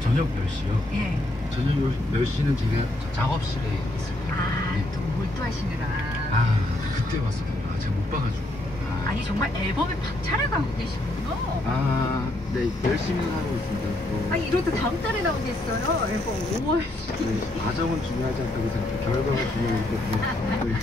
9시요. 예. 저녁 요- 10시는 제가 저 작업실에 있을 거예요. 아, 네. 또 몰두하시느라. 아, 그때 왔었구나. 아, 제가 못 봐가지고. 아, 아니, 정말 앨범에 박차를 가고 계시군요. 아, 네, 열심히 하고 있습니다. 뭐, 아니, 이러다 다음 달에 나오겠어요. 앨범 5월. 네, 과정은 중요하지 않다고 생각해요. 결과가 중요하기 때문에. 네, 네,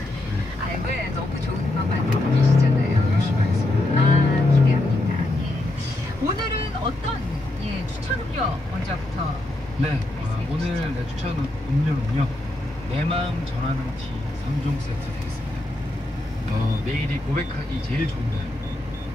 아이고, 예, 너무 좋은 음악 만들고 계시잖아요. 열심히 하겠습니다. 아, 기대합니다. 예. 오늘은 어떤 예, 음료 먼저부터 네, 아, 오늘 내 추천 음료는요. 내 마음 전하는 티 3종 세트 되겠습니다. 어, 내일이 고백하기 제일 좋은 날.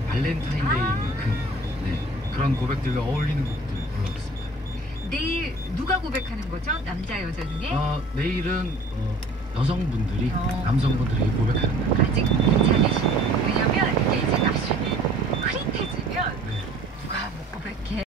발렌타인데이만큼 네, 그런 고백들과 어울리는 곡들 골라봤습니다. 내일 누가 고백하는 거죠? 남자 여자 중에 어, 내일은 어, 여성분들이 어. 남성분들에게 고백하는 날. 아직